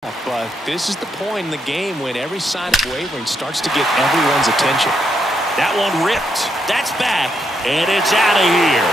But this is the point in the game when every sign of wavering starts to get everyone's attention. That one ripped. That's back, and it's out of here.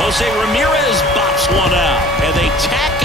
Jose Ramirez bops one out, and they tack